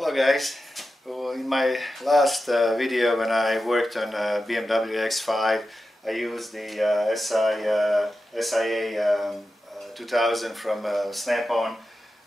Hello guys. In my last uh, video when I worked on uh, BMW X5 I used the uh, SI, uh, SIA um, uh, 2000 from uh, Snap-on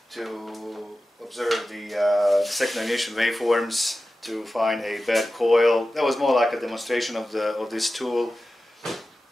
to observe the second ignition waveforms to find a bad coil. That was more like a demonstration of, the, of this tool.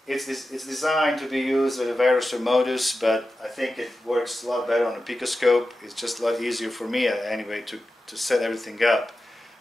It's, this, it's designed to be used with a Verus or MODIS, but I think it works a lot better on a picoscope. It's just a lot easier for me anyway to, to set everything up.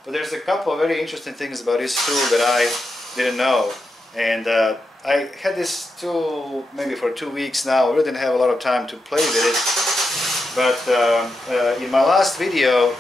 But there's a couple of very interesting things about this tool that I didn't know. And uh, I had this tool maybe for two weeks now. I really didn't have a lot of time to play with it. But uh, uh, in my last video,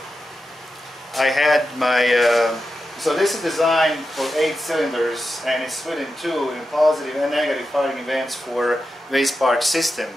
I had my uh, so this is designed for eight cylinders and it's split in two in positive and negative firing events for waste spark system.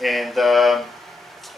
And uh,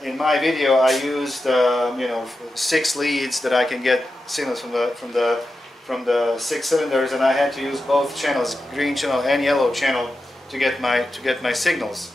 in my video I used um, you know six leads that I can get signals from the from the from the six cylinders and I had to use both channels, green channel and yellow channel to get my to get my signals.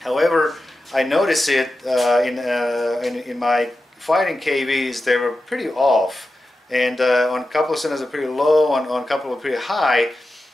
However, I noticed it uh, in, uh, in, in my firing KVs they were pretty off and uh, on a couple of cylinders are pretty low, on, on a couple are pretty high.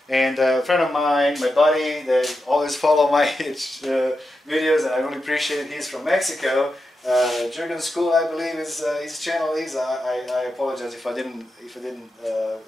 And uh, a friend of mine, my buddy, that always follow my uh, videos, and I really appreciate it. He's from Mexico. Uh, Jurgen School, I believe, is uh, his channel is. I, I, apologize if I didn't if I didn't uh,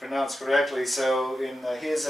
pronounce correctly. So in uh, his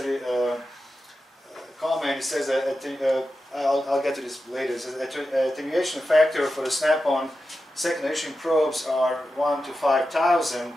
comment, he says that I'll, I'll get to this later. It says attenuation factor for the snap-on second probes are 1 to 5,000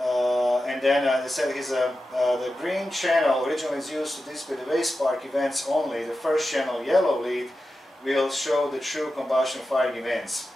uh, and then uh, said his, uh, uh, the green channel originally is used to display the waste spark events only. The first channel, yellow lead, will show the true combustion firing events.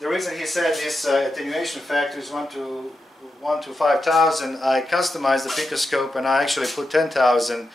The reason he said this uh, attenuation factor is 1 to 1 to 5,000, I customized the picoscope and I actually put 10,000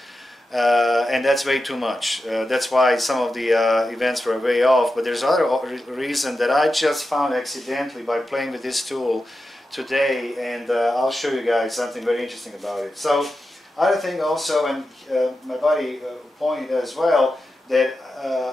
uh, and that's way too much. That's why some of the events were way off. But there's other reason that I just found accidentally by playing with this tool today, and uh, I'll show you guys something very interesting about it. So, other thing also, and uh, my buddy uh, pointed as well, that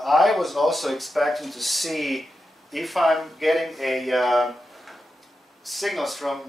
I was also expecting to see if I'm getting a signals from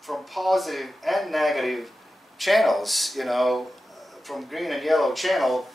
from positive and negative channels, you know, from green and yellow channel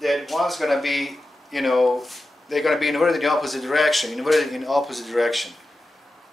that one's going to be, you know, they're going to be inverted in the opposite direction, inverted in opposite direction.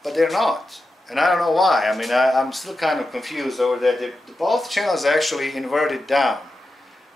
But they're not. And I don't know why. I mean, I, am still kind of confused over that. The, the, both channels actually inverted down.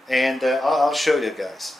And uh, I'll, I'll, show you guys.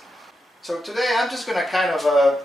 So today I'm just going to kind of uh,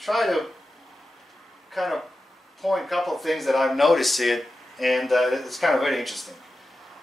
try to kind of point a couple of things that I've noticed it. And uh, it's kind of very interesting.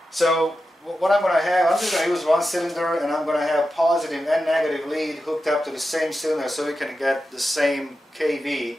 So what I'm going to have, I'm just going to use one cylinder and I'm going to have positive and negative lead hooked up to the same cylinder so we can get the same kV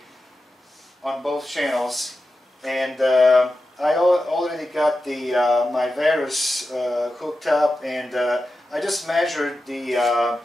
on both channels. And uh, I already got the uh, my Verus uh, hooked up and uh, I just measured the uh,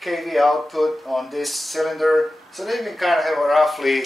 kV output on this cylinder so you can kind of have a roughly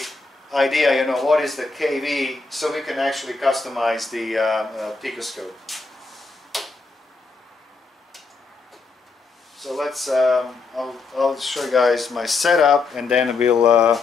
idea, you know, what is the kV so we can actually customize the uh, picoscope. So let's, um, I'll, I'll, show you guys my setup and then we'll, uh,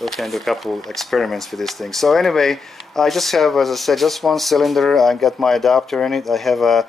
we can do a couple experiments with this thing. So anyway, I just have, as I said, just one cylinder. I got my adapter in it. I have a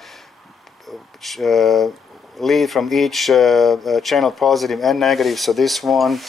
uh, lead from each uh, uh, channel positive and negative. So this one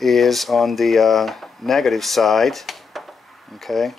is on the uh, negative side. Okay,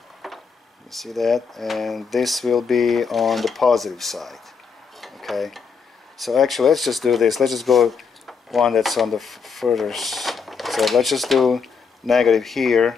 you see that? And this will be on the positive side. Okay. So actually, let's just do this. Let's just go one that's on the further. So let's just do negative here.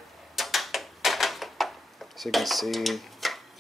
So you can see,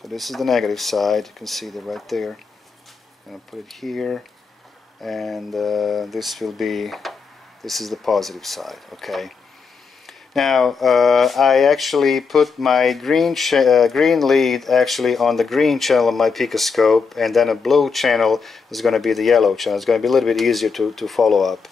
so this is the negative side. You can see that right there. I'm to put it here. And uh, this will be, this is the positive side, okay. Now, uh, I actually put my green, uh, green lead actually on the green channel of my picoscope and then a blue channel is going to be the yellow channel. It's going to be a little bit easier to, to follow up.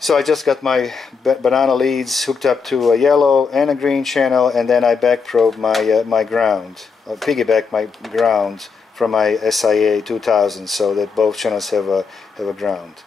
So I just got my banana leads hooked up to a yellow and a green channel and then I back probe my, uh, my ground, uh, piggyback my ground from my SIA 2000 so that both channels have a, have a ground.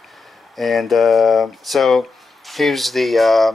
And uh, so here's the uh,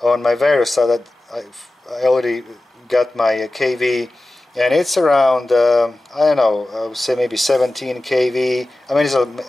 on my Verus side that I, I already got my kV and it's around uh, I don't know I would say maybe 17 kV I mean it's a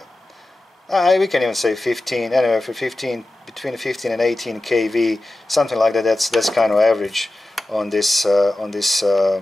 uh, we can even say 15 anyway for 15 between 15 and 18 kV something like that. That's that's kind of average on this uh, on this uh,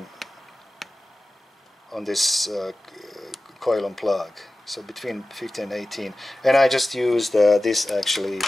on this uh, coil and plug. So between 15 and 18 and I just used uh, this actually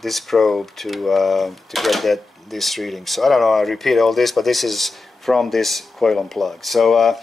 this probe to uh, to get that this reading. So I don't know I repeat all this but this is from this coil and plug. So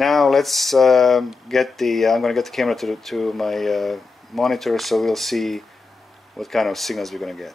now let's um, get the, I'm going to get the camera to, to my uh, monitor so we'll see what kind of signals we're going to get.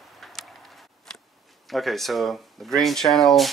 Okay, so the green channel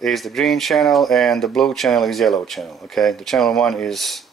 is the green channel and the blue channel is yellow channel. Okay, the channel 1 is,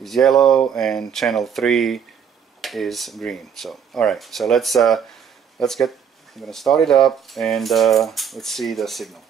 is yellow and channel 3 is green. So, alright, so let's, uh, let's get, I'm going to start it up and uh, let's see the signal.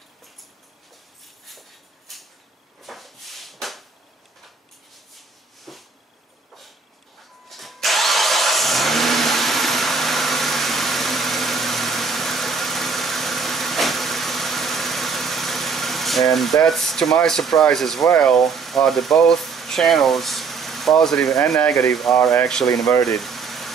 And that's to my surprise as well uh, the both channels positive and negative are actually inverted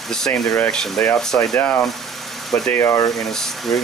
the same direction. They upside down but they are in a,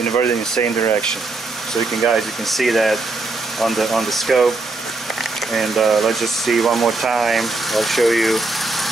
inverted in the same direction. So you can guys you can see that on the on the scope. And uh, let's just see one more time. I'll show you.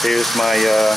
Here's my uh,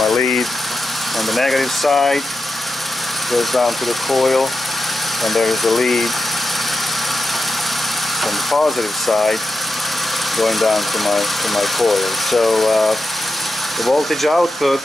my lead. On the negative side goes down to the coil and there is a lead from the positive side going down to my to my coil. So uh, the voltage output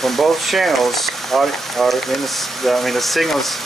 from both channels are are in the, I mean the signals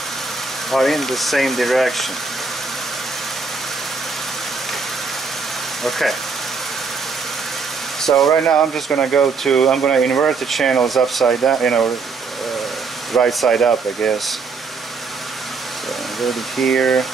are in the same direction. Okay. So right now I'm just going to go to I'm going to invert the channels upside down, you know, uh, right side up, I guess go to here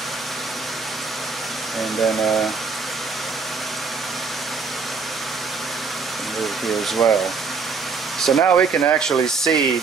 and then uh, move here as well. So now we can actually see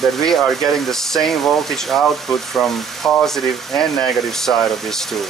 that we are getting the same voltage output from positive and negative side of this tool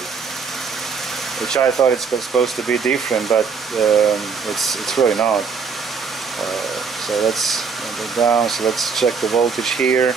which I thought it's supposed to be different but um, it's, it's really not. Uh, so let's go down, so let's check the voltage here.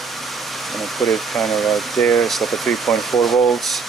I'm going to put it kind of right there. It's like a 3.4 volts.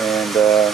And uh,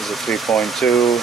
is a 3.2.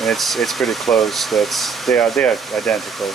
And it's it's pretty close. That's they are they are identical.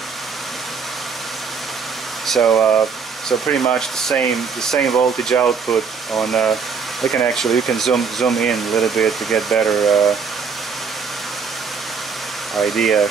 So uh, so pretty much the same the same voltage output on. Uh, you can actually you can zoom zoom in a little bit to get better uh, idea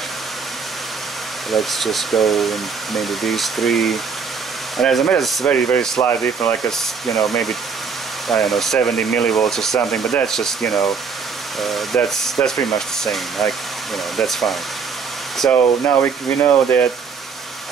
let's just go and maybe these three. And as I mean it's very very slight different like a you know maybe I don't know 70 millivolts or something but that's just you know uh, that's that's pretty much the same like you know that's fine. So now we, we know that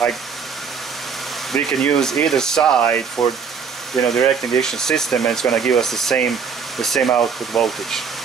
I we can use either side for you know direct injection system and it's going to give us the same the same output voltage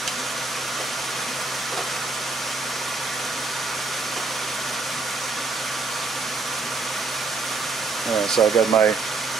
so I got my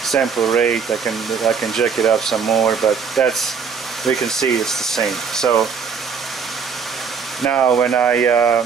sample rate. I can I can jack it up some more, but that's we can see it's the same. So now when I uh,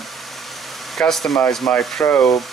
customize my probe,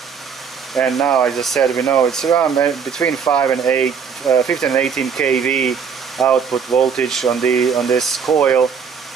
and now I just said we know it's around uh, between 5 and 8, uh, 15 and 18 kV output voltage on the on this coil,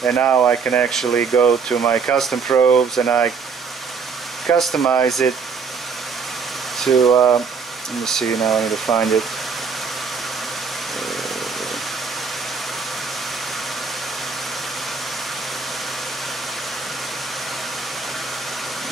and now I can actually go to my custom probes and I customize it to uh, let me see now, I need to find it.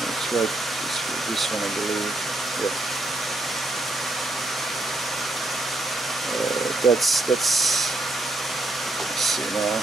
It's right, this, this one I believe. Yep. Uh, that's, that's, let's see now.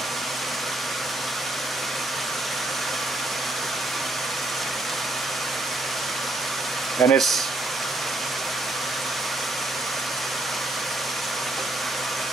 And it's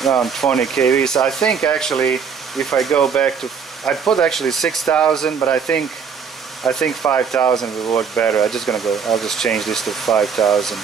around 20 kV. So I think actually if I go back to, I put actually 6,000, but I think I think 5000 would work better. I'm just gonna go, I'll just change this to 5000.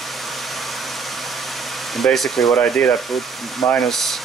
And basically what I did, I put minus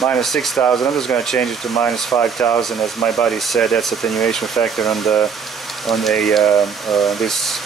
minus 6000. I'm just gonna change it to minus 5000 as my buddy said, that's attenuation factor on the on a uh, uh, this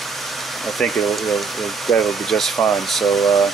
I think it'll, it'll, it'll, that will be just fine so uh,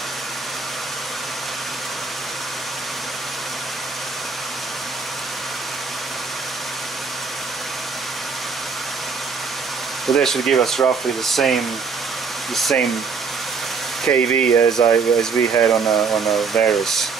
So that should give us roughly the same the same kV as I as we had on a on a Verus.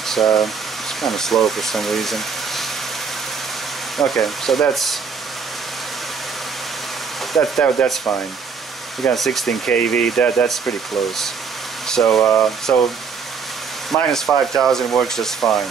It's uh, it's kind of slow for some reason. Okay, so that's that that that's fine. We got 16 kV. That that's pretty close. So uh, so minus 5000 works just fine.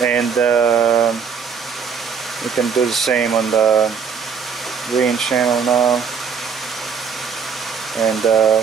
And uh, we can do the same on the green channel now. And uh,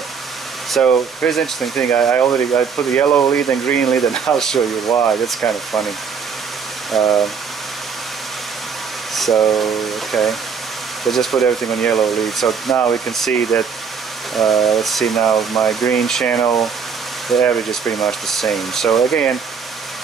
so here's interesting thing. I, I, already I put the yellow lead and green lead and I'll show you why. That's kind of funny. Uh, so okay. So just put everything on yellow lead. So now we can see that uh, let's see now my green channel the average is pretty much the same. So again,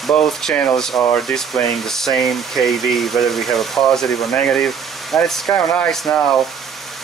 both channels are displaying the same kV, whether we have a positive or negative. And it's kind of nice now,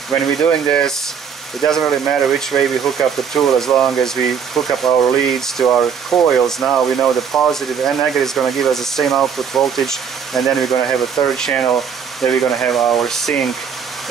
when we're doing this, it doesn't really matter which way we hook up the tool as long as we hook up our leads to our coils. Now we know the positive and negative is going to give us the same output voltage and then we're going to have a third channel that we're going to have our sync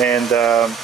and um,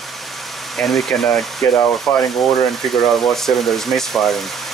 and we can uh, get our firing order and figure out what cylinder is misfiring.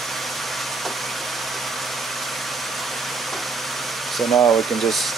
So now we can just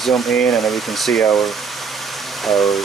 zoom in and we can see our our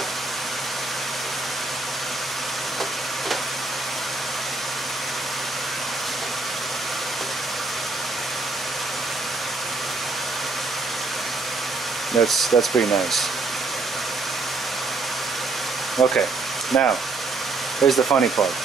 that's that's pretty nice. Okay now here's the funny part.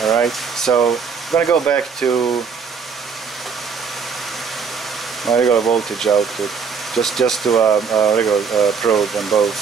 All right so I'm gonna go back to my regular voltage output. Just just to a, a regular uh, probe on both.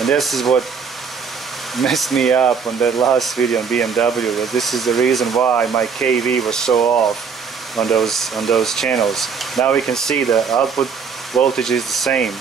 And this is what messed me up on that last video on BMW that this is the reason why my kV was so off on those on those channels. Now we can see the output voltage is the same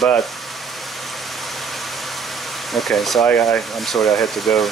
but okay so I, I I'm sorry I had to go.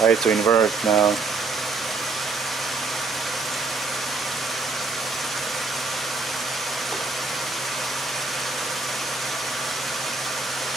I had to invert now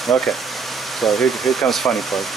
Okay, so here, here comes funny part.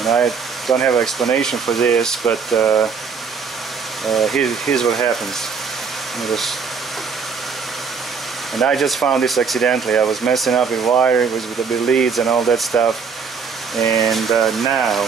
And I don't have an explanation for this, but uh, uh, here, here's what happens. Just, and I just found this accidentally. I was messing up with wiring, with, with the leads and all that stuff. And uh, now,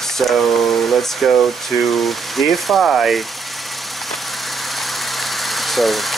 so let's go to if I, so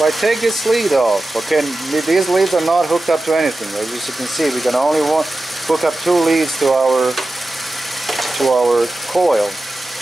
if I take this lead off, okay, these leads are not hooked up to anything. As you can see, we can only one, hook up two leads to our to our coil.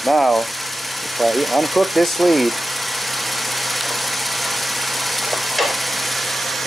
Now, if I unhook this lead,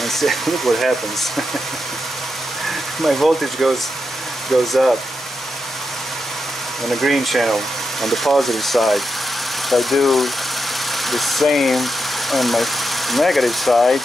and see, look what happens. My voltage goes goes up on the green channel on the positive side. If I do the same on my negative side.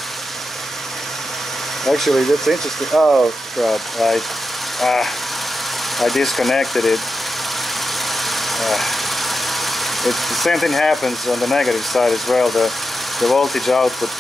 Actually, that's interesting. Oh crap! I ah, I disconnected it. Uh, it. The same thing happens on the negative side as well. The the voltage output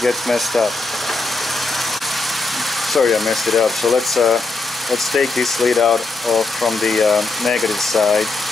gets messed up. Sorry, I messed it up. So let's uh, let's take this lead out off from the uh, negative side.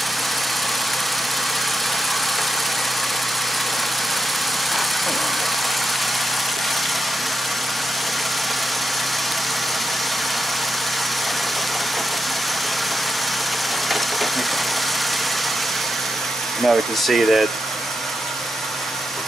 Now we can see that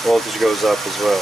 voltage goes up as well.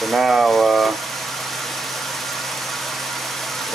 So now uh,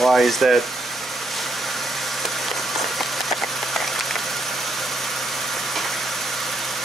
why is that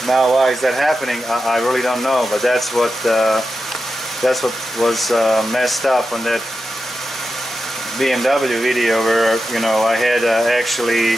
now why is that happening I, I really don't know but that's what uh, that's what was uh, messed up on that BMW video where you know I had uh, actually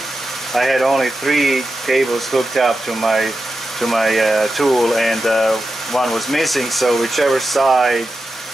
I had only three cables hooked up to my to my uh, tool and uh, one was missing. So whichever side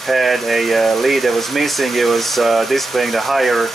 had a uh, lead that was missing it was uh, displaying the higher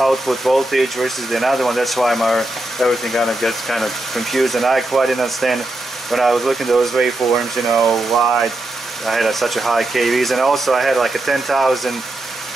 output voltage versus the another one. That's why my everything kind of gets kind of confused. And I quite didn't understand when I was looking at those waveforms you know why I had a, such a high KVs and also I had like a 10,000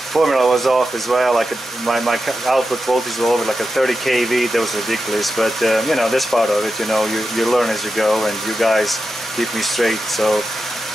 formula was off as well. Like my, my output voltage was over like a 30 kV. That was ridiculous. But uh, you know this part of it you know. You, you learn as you go and you guys keep me straight. So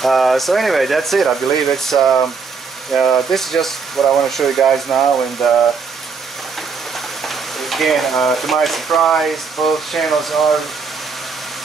uh, so anyway that's it. I believe it's um, uh, this is just what I want to show you guys now. And uh, again uh, to my surprise both channels are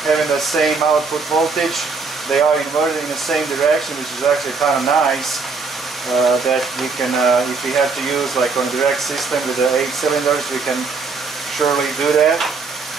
having the same output voltage. They are inverted in the same direction which is actually kind of nice uh, that we can, uh, if we have to use like on direct system with the eight cylinders, we can surely do that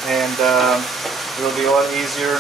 and um, it'll be a lot easier.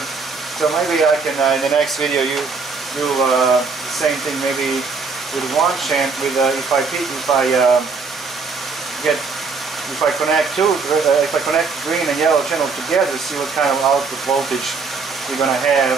So maybe I can, uh, in the next video, you do uh, the same thing maybe with one chant, with uh, if I if I um, get, if I connect two, uh, if I connect green and yellow channel together, see what kind of output voltage we're gonna have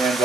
and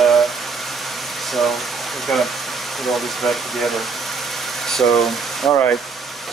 so we're gonna put all this back together. So, all right.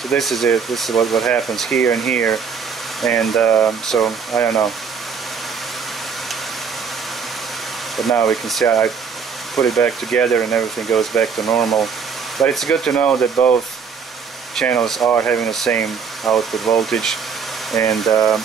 So this is it. This is what, what happens here and here. And um, so, I don't know. But now we can see I put it back together and everything goes back to normal. But it's good to know that both channels are having the same output voltage. And uh,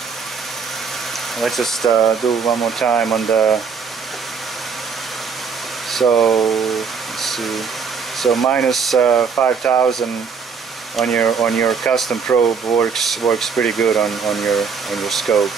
let's just uh, do one more time on the so let's see so minus, uh, 5,000 on your on your custom probe works works pretty good on on your on your scope.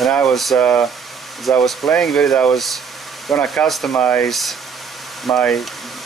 And I was uh, as I was playing with it, I was gonna customize my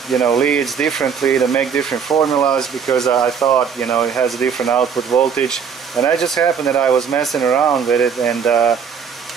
you know leads differently to make different formulas because I thought you know it has a different output voltage and I just happened that I was messing around with it and uh,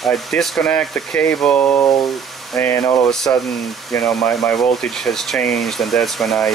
I disconnect the cable and all of a sudden you know my, my voltage has changed and that's when I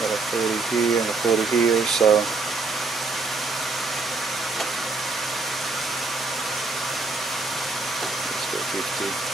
got a 30 here and a 40 here so let's go 50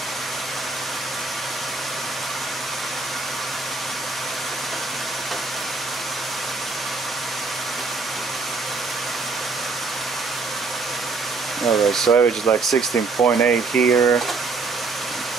Alright, so average is like 16.8 here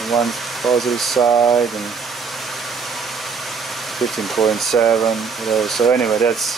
on one positive side and 15.7 you know, so anyway that's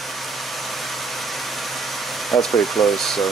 that's pretty close so.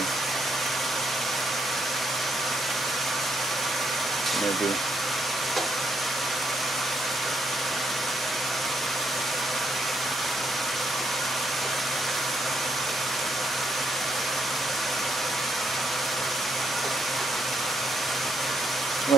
Maybe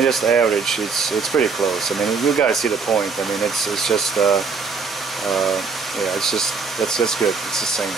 Mean, just average. It's it's pretty close. I mean, you guys see the point. I mean, it's it's just uh, uh, yeah, it's just that's that's good. It's the same.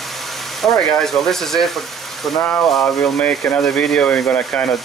All right, guys. Well, this is it for for now. I will make another video. and We're gonna kind of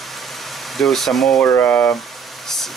do some more uh,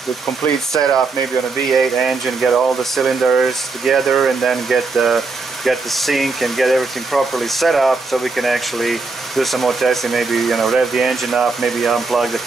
the complete setup, maybe on a V8 engine, get all the cylinders together, and then get the get the sync and get everything properly set up, so we can actually do some more testing. Maybe you know rev the engine up, maybe unplug the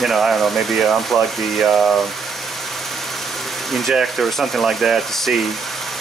you know, I don't know, maybe unplug the uh, injector or something like that to see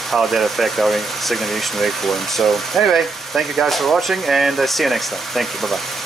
how that affect our signal waveform. So anyway, thank you guys for watching and uh, see you next time. Thank you. Bye-bye.